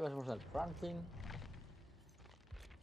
Chyba, że można Franklin.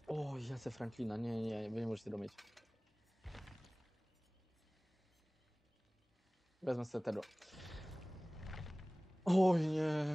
O, ja chcę Franklina. Nie, nie, nie, wy nie możecie tego mieć. Wezmę sobie tego. Oj, nie.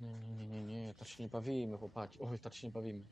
Nie, nie, nie, nie, nie, tak się nie bawimy, chłopaki. Oj, tak się nie bawimy.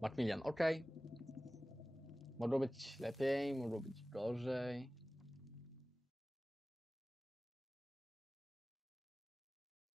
Macmillan, okej. Mogło być lepiej, mogło być gorzej.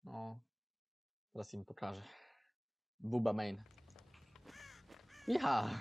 No, teraz im pokażę. Buba main. Ja!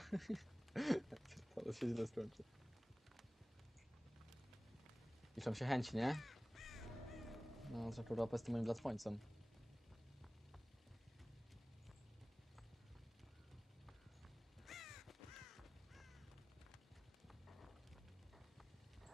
To się źle skończy. Liczą się chęci, nie? No, za Europę z tym moim blasfońcem.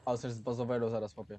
Ale coś z bazowego zaraz łapię.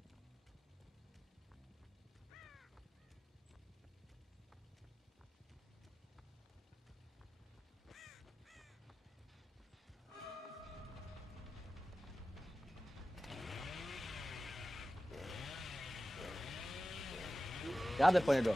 Jadę po niego.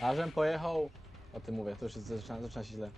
A żem pojechał. O tym mówię, to już jest, zaczyna, zaczyna się źle.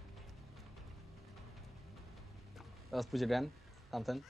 Teraz pójdzie gen, tamten.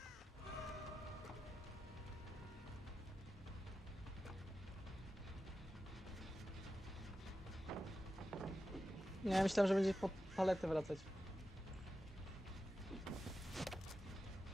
Nie, myślałem, że będzie po paletę wracać.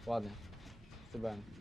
Ładnie. Zybałem.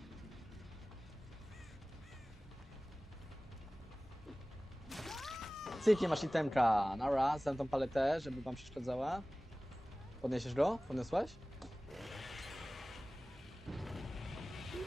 Cyk, masz itemka. Nara, znam tą paletę, żeby wam przeszkadzała. Podniesiesz go? Podniosłaś?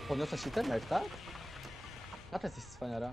Podniosłaś itemek, tak? A ty jesteś cwaniara.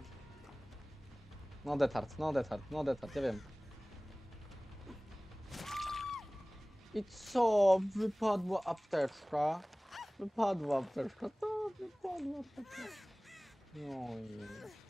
No detard, no detard, no detard, ja wiem. I co? Wypadła apteczka. Wypadła apteczka, to wypadła apteczka. No i...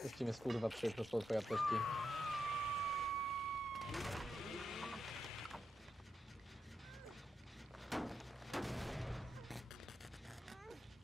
Wszystkim jest kurwa przykro z twojej apteczki.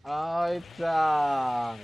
Oj tak.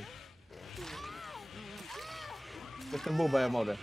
Jestem buba, ja mogę.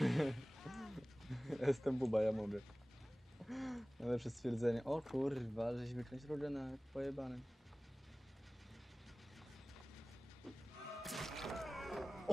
Jestem buba, ja mogę. Najlepsze stwierdzenie. O kurwa, żeś wykręć rodzinę, jak pojebany.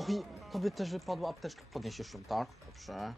Oj, tobie też wypadła apteczka. Podniesiesz ją, tak? Dobrze.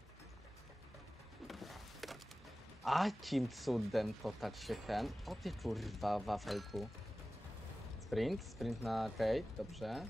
Akim cudem to tak się ten. O ty kurwa, wafelku. Sprint, sprint na Kate, dobrze.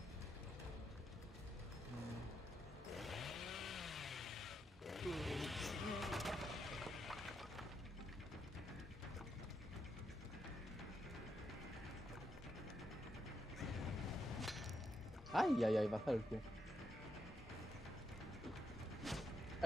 Ajajaj, wafelku.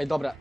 Ej, dobra.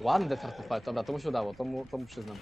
Ładny pochwalił. Dobra, to mu się udało, to mu, to mu przyznam.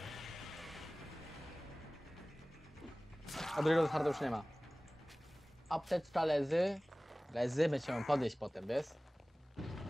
A drugiego defarta już nie ma. Apteczka lezy. Lezy, będziemy ją podnieść potem, wiesz?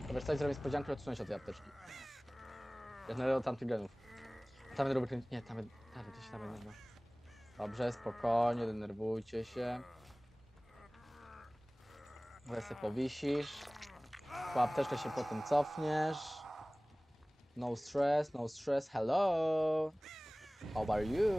To wiesz, coś zrobię niespodziankę, odsunąć od tej apteczki. Ja znajdę od tamtych genów. A tam robię Nie, tam, tam, to tam. Dobrze, spokojnie, denerwujcie się. Wesy powisisz. Po apteczkę się potem cofniesz. No stress, no stress. Hello! How are you?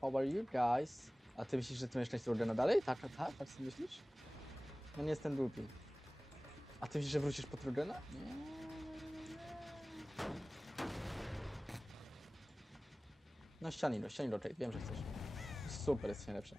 How are you guys? A ty myślisz, że ty mieszkasz Rogena dalej? Tak, tak, tak? Tak sobie myślisz? No nie jestem głupi. A ty myślisz, że wrócisz po Rogena? Nie. No ściani, no ściani raczej, wiem, że chcesz. Super, jest najlepsze.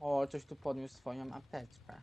O, coś tu podniósł swoją apteczkę.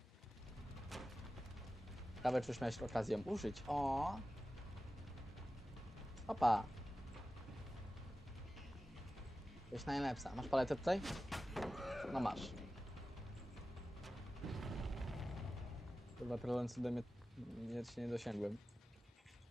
Czy już miałeś okazję użyć. O! Opa! Jest najlepsza. Masz paletę tutaj? No masz. Chyba trolem cudem ja się nie dosięgłem.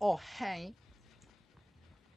O, hej!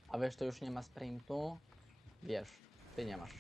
A wiesz, to już nie ma sprintu? Wiesz, ty nie masz.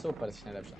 Super, jest najlepsza.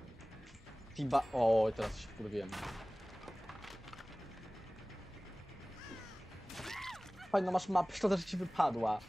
Tiba... O, teraz się wkurwiłem. Fajno, masz mapę, szkoda, że ci wypadła.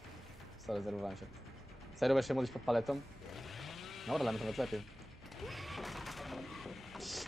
Sorry, zerwałem się. Serio się modlić pod paletą? Dobra, dla mnie to nawet lepiej.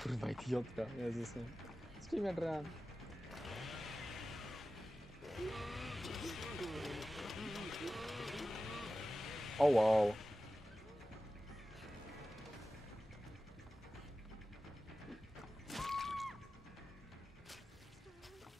Kurwa, idiotka. Jezus. nie. Z kim ja grałem? O wow.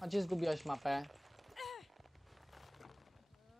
A gdzie zgubiłaś mapę?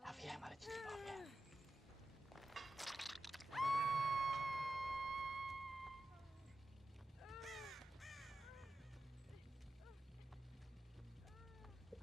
Ja wiem, ale ci nie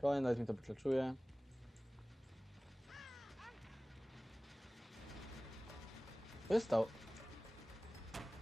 powiem. Nawet mi to wykleczuje. To?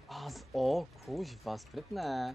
A, z... o, kuźwa, sprytne.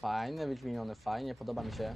Fajne, wydźwięczone, fajnie, podoba mi się.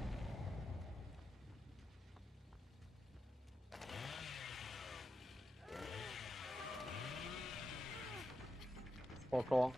Spoko.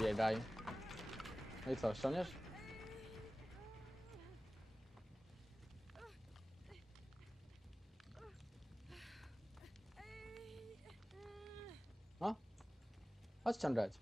Biegaj. No i co, ściągniesz? No? Chodź ściągać.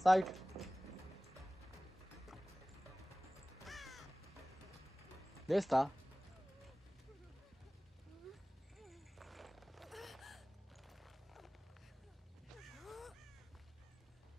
Psych. Gdzie jest ta?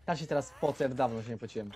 Ja się teraz jak dawno się nie pociłem.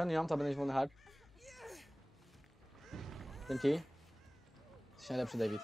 Czemu nie mam, to będę mieć wolny hak. Dzięki. Jesteś najlepszy, David.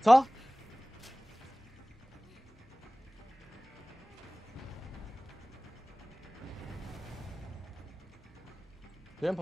Co? Gdzie ją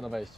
până avea aici.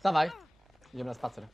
Tá, vai. Idziemy na spacer.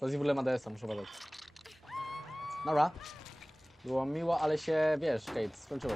To jest w ogóle ma DS-a, muszę uważać. Dobra. Było miło, ale się, wiesz, Kate, skończyło.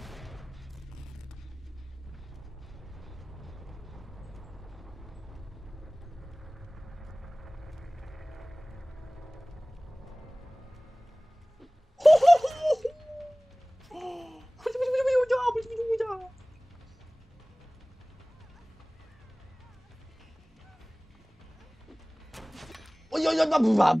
Oj.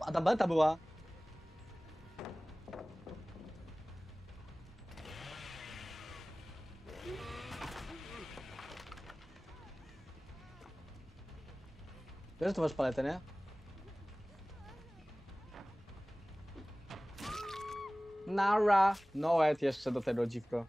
A ta beta była. Wiesz, że tu masz paletę, nie? Nara! Noet jeszcze do tego dziwko.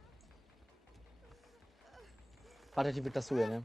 Patrz, jak ci nie?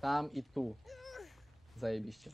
Tam i tu. Zajebiście.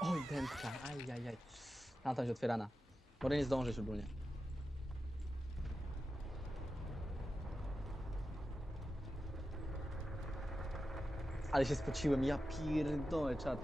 Oj, dętka, ajajaj. Tam tam się otwierana. Może nie zdążyć ogólnie. Ale się spociłem, ja pierdolę, czad.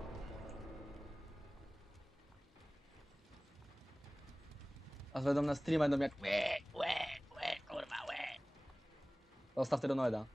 A będą na streama będą jak Zostaw tego Noeda.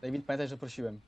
David, pamiętaj, że prosiłem.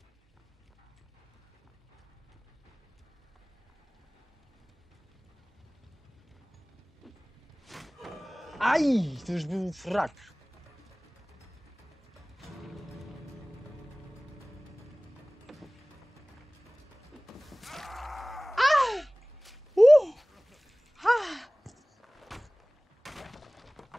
Aj! To już był frak.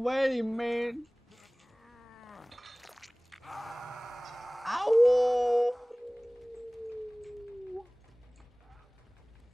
Sweaty, man. Au!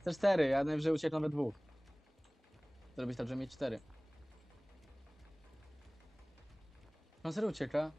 Te cztery, ja najwyżej uciekną we dwóch. Zrobić tak, żeby mieć cztery. On serio ucieka?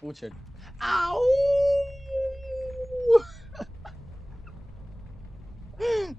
Uciekł. Au!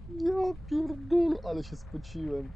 Ja pierdolę, ale się spociłem.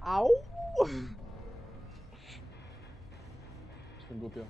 Au! Głupio.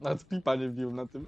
Nawet pipa nie wbił na tym.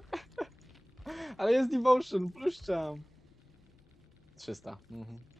Ale jest devotion, puszczam. 300. Mhm.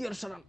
Pierwsza ran.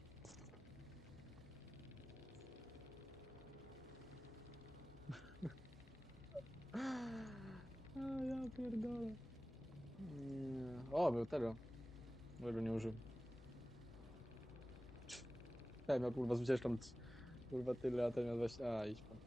A ja pierdolę. Nie. O, był tego. Mojego nie użył. Ja miał kurwa zwyciężką c- kurwa tyle, a ten miał właśnie... A, idź pan.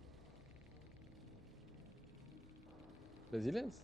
Resilience?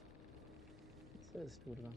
Co jest kurwa?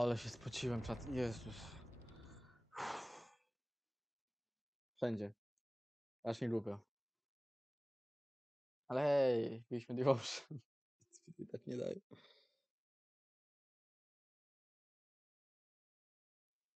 Ale się spociłem, czat. Jezus. Wszędzie. Aż nie. Ale hej, byliśmy devotion. Tak nie daje.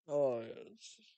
O Jezus.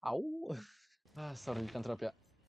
Au. A, sorry, likantropia.